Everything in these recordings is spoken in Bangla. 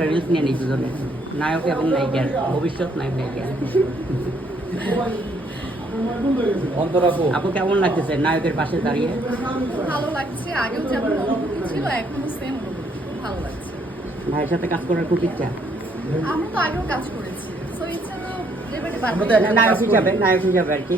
একটা রিলস নিয়ে নিই দুজনের নায়ক এবং নায়িকার ভবিষ্যৎ নায়ক নায়িকা। আপু। কেমন লাগতেছে নায়কের পাশে দাঁড়িয়ে? ভালো লাগছে আগেও যেমন অনুভূতি ছিল এখনও সেম ভালো লাগছে। ভাইয়ের সাথে কাজ করার খুব ইচ্ছা? আমরা তো আগেও কাজ করেছি সো ইচ্ছা তো এবারে বাড়বে নায়ক। হিসাবে নায়ক হিসাবে আর কি?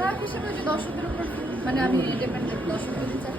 নায়ক হিসেবে যে দর্শকের উপর মানে আমি ডিপেন্ডেন্ট দর্শকের বিচার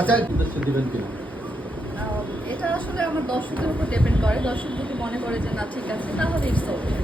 আচ্ছা দিবেন কিনা এটা আসলে আমার দর্শকের উপর ডিপেন্ড করে। দর্শক যদি মনে করে যে না ঠিক আছে তাহলে ইটস ওকে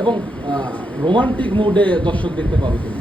এবং রোমান্টিক মুডে দর্শক দেখতে পাবে তুমি।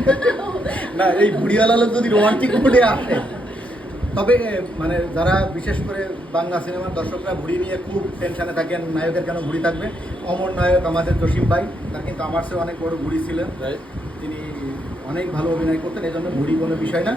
না এই বুড়িওয়ালা লোক যদি রোমান্টিক মুডে আসে তবে মানে যারা বিশেষ করে বাংলা সিনেমার দর্শকরা ভুড়ি নিয়ে খুব টেনশনে থাকেন নায়কের কেন ভুড়ি থাকবে? অমর নায়ক আমাদের জসিম ভাই তার কিন্তু আমার চেয়ে অনেক বড় ভুড়ি ছিলেন। তিনি অনেক ভালো অভিনয় করতেন এই জন্য ভুড়ি কোনো বিষয় না।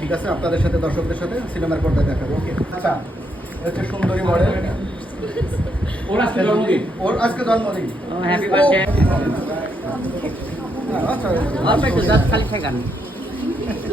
ঠিক আছে আপনাদের সাথে দর্শকদের সাথে সিনেমার পর্দায় দেখাবো। ওকে আচ্ছা হচ্ছে সুন্দরী মডেল। ওর আজকে জন্মদিন। ওর আজকে জন্মদিন। হ্যাপি বার্থডে আচ্ছা জাস্ট খালি আচ্ছা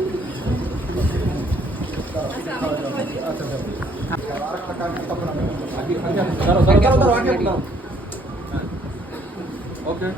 Okay.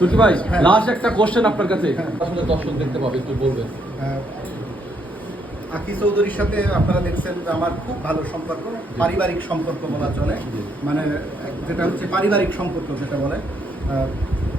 তুর্কি ভাই হ্যাঁ। লাস্ট একটা কোশ্চেন আপনার কাছে। হ্যাঁ। আসলে দর্শক দেখতে পাবে একটু বলবেন। আহ, আকি চৌধুরীর সাথে আপনারা দেখছেন যে আমার খুব ভালো সম্পর্ক পারিবারিক সম্পর্ক বলা চলে। জি। মানে যেটা হচ্ছে পারিবারিক সম্পর্ক যেটা বলে।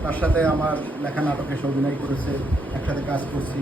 তার সাথে আমার লেখা নাটকে সে অভিনয় করেছে একসাথে কাজ করছি।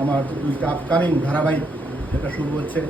আমার দুইটা আপকামিং ধারাবাহিক যেটা শুরু হচ্ছে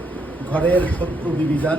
ঘরের শত্রু বিবিজান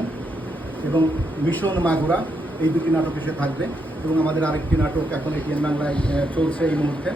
এবং মিশন মাগুরা এই দুটি নাটক এসে থাকবে। এবং আমাদের আরেকটি নাটক এখন এটিএন বাংলায় চলছে এই মুহূর্তে।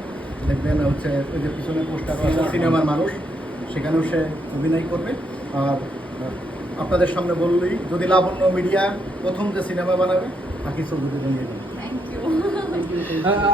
দেখবেন হচ্ছে ওই যে পিছনে পোস্টার সিনেমার মানুষ। সেখানেও সে অভিনয় করবে। আর আপনাদের সামনে বললেই যদি লাবণ্য মিডিয়া প্রথম যে সিনেমা বানাবে তাকে চৌধুরী জানিয়ে দেবে থ্যাংক ইউ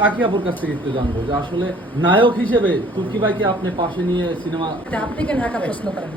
আকি আপুর কাছ থেকে একটু জানব যে আসলে নায়ক হিসেবে তুর্কি ভাইকে আপনি পাশে নিয়ে সিনেমা আপনি কেন একা প্রশ্ন করেন?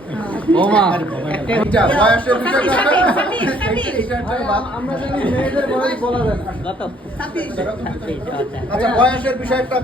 ও মা। এইটা বয়সের আমরা জানি মেয়েদের বয়স বলা যায় আচ্ছা। আচ্ছা বয়সের বিষয়টা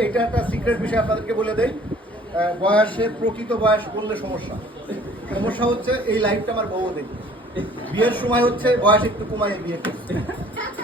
এটা একটা সিক্রেট বিষয় আপনাদেরকে বলে দেই। আহ, বয়সের প্রকৃত বয়স বললে সমস্যা। সমস্যা হচ্ছে এই লাইফটা আমার বউ দেই বিয়ের সময় হচ্ছে বয়স একটু কমায় বিয়ে করছে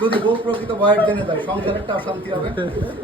যদি বউ প্রকৃত বয়স জেনে দেয় সংসার একটা অশান্তি হবে।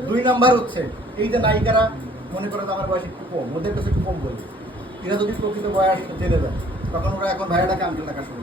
দুই নাম্বার হচ্ছে এই যে নায়িকারা মনে করে আমার বয়স একটু কম ওদের কাছে একটু কম বলছে এরা যদি প্রকৃত বয়স জেনে দেয় তখন ওরা এখন ভাইয়াটাকে আঙ্কেল ডাকা শুরু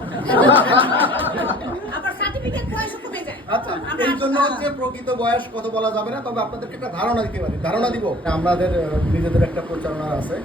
আচ্ছা এই জন্য হচ্ছে প্রকৃত বয়স কত বলা যাবে না তবে আপনাদেরকে একটা ধারণা দিতে পারি। ধারণা দিব আমাদের নিজেদের একটা প্রচারণা আছে।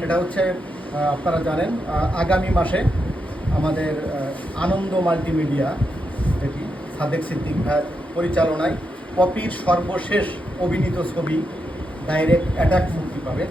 সেটা হচ্ছে আপনারা জানেন আগামী মাসে আমাদের আনন্দ মাল্টিমিডিয়া যেটি সাদেক সিদ্দিক ভাইয়ের পরিচালনায় পপির সর্বশেষ অভিনীত ছবি ডাইরেক্ট অ্যাটাক মুক্তি পাবে।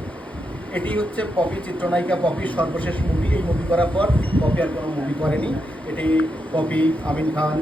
এটি হচ্ছে পপি চিত্রনায়িকা, পপির সর্বশেষ মুভি এই মুভি করার পর পপি আর কোনো মুভি করেনি। এটি পপি, আমিন খান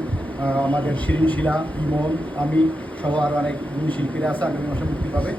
আমাদের শিরিন শিলা ইমন আমি সহ আরও অনেক গুণী শিল্পীরা আছে, আগামী মাসে মুক্তি পাবে।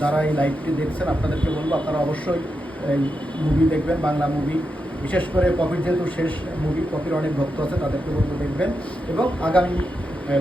যারা এই লাইভটি দেখছেন, আপনাদেরকে বলব, আপনারা অবশ্যই এই মুভি দেখবেন, বাংলা মুভি বিশেষ করে পপির যেহেতু শেষ মুভি পপির অনেক ভক্ত আছে, তাদেরকে বলব দেখবেন। এবং আগামী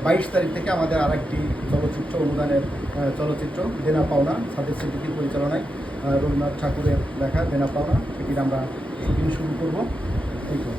বাইশ তারিখ থেকে আমাদের আরেকটি চলচ্চিত্র অনুদানের চলচ্চিত্র, দেনা পাওনা, সাদেক সিদ্দিকির পরিচালনায় রবীন্দ্রনাথ ঠাকুরের লেখা দেনা পাওনা সেটির আমরা শুটিং শুরু করব। তো।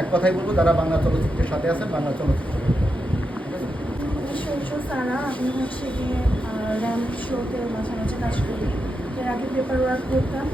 এক কথাই বলব, যারা বাংলা চলচ্চিত্রের সাথে আছেন, বাংলা চলচ্চিত্র। ঠিক আমি হচ্ছে গিয়ে শোতে মাঝে মাঝে কাজ করি। এর আগে পেপার ওয়ার্ক করতাম।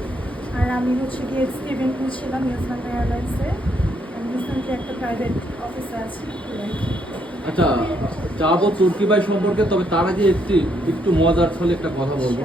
আর আমি হচ্ছে গিয়ে স্টিভেন ছিলাম নিউজিল্যান্ড এয়ারলাইন্সে রিসেন্টলি একটা প্রাইভেট অফিসে আছি। আচ্ছা যাব তুর্কি ভাই সম্পর্কে তবে তার আগে একটি একটু মজার ছলে একটা কথা বলব।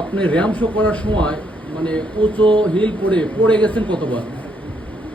আপনি র্যাম শো করার সময় মানে উঁচু হিল পরে পড়ে গেছেন কতবার?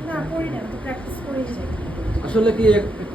না পড়ি না প্র্যাকটিস করেই আসলে কি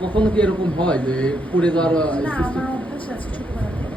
কখনো কি এরকম হয় যে পড়ে যাওয়ার না আমার অভ্যাস আছে ছোটবেলা থেকে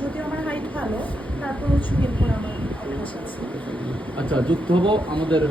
যদিও আমার হাইট ভালো আচ্ছা যুক্ত হব আমাদের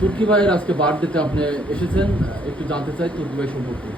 তুর্কি ভাইয়ের আজকে বার্থডেতে আপনি এসেছেন। একটু জানতে চাই তুর্কি ভাই সম্পর্কে।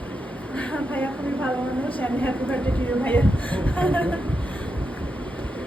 ভাইয়া খুবই ভালো মানুষ আমি হ্যাপি বার্থডে টু ইউ ভাইয়া।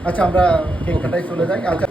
আচ্ছা আমরা কেক কাটাই চলে যাই। আচ্ছা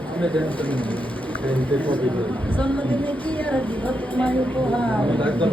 জন্মদিনে কি আর দিব তোমায় উপহার?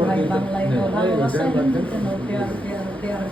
ভাই বাংলায় তো ভালোবাসা হিন্দিতে নো প্যার প্যার প্যার?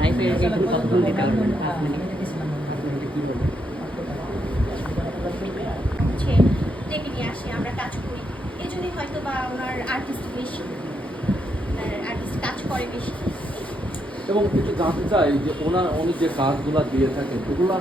লাইফে দিতে পারবেন আপনি ডেকে নিয়ে আসি আমরা কাজ করি। এই জন্যই হয়তো বা ওনার আর্টিস্ট বেশি। আর্টিস্ট কাজ করে বেশি। এবং একটু জানতে চাই যে ওনার উনি যে কাজগুলো দিয়ে থাকেন ওগুলো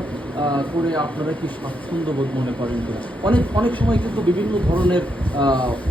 করে আপনারা কি স্বাচ্ছন্দ্য বোধ মনে করেন কিনা? অনেক অনেক সময় কিন্তু বিভিন্ন ধরনের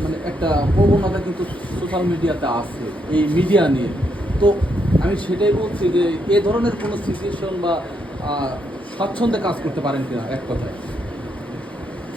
মানে একটা প্রবণতা কিন্তু সোশ্যাল মিডিয়াতে আছে এই মিডিয়া নিয়ে। তো আমি সেটাই বলছি যে এ ধরনের কোনো সিচুয়েশন বা আহ, স্বাচ্ছন্দ্যে কাজ করতে পারেন কিনা এক কথায়।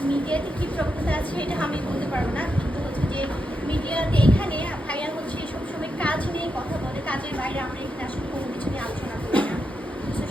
মিডিয়াতে কি প্রবণতা আছে এটা আমি বলতে পারব না কিন্তু হচ্ছে যে মিডিয়াতে এখানে ভাইয়া হচ্ছে সবসময় কাজ নিয়ে কথা বলে কাজের বাইরে আমরা এখানে আসলে কোনো কিছু নিয়ে আলোচনা করি না।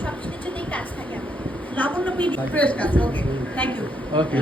সব কিছুতেই কাজ থাকে। আমাদের লাবণ্য পিডি ফ্রেশ কাছে ওকে থ্যাংক ইউ ওকে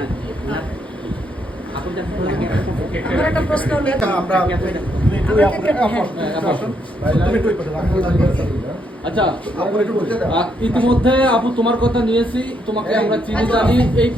আচ্ছা, ইতিমধ্যে আপু তোমার কথা নিয়েছি তোমাকে আমরা চিনি জানি এই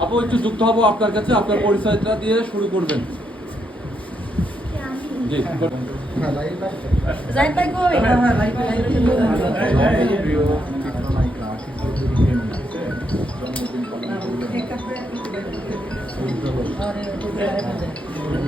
আপু- একটু যুক্ত হব আপনার কাছে আপনার পরিচয়টা দিয়ে শুরু করবেন। জি জাহিদ ভাই কই হ্যাঁ হ্যাঁ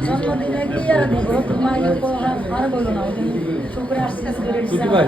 জন্মদিনে কি আর দিব তোমায় উপহার আর বলো না ওদিন শুক্রে আসছে তুর্কি ভাই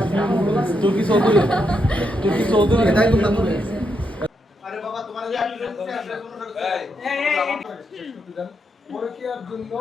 তুর্কি চৌধুরী চৌধুরী এটাই তোমরা আরে বাবা তোমার যে জন্য